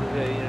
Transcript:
Okay. you know,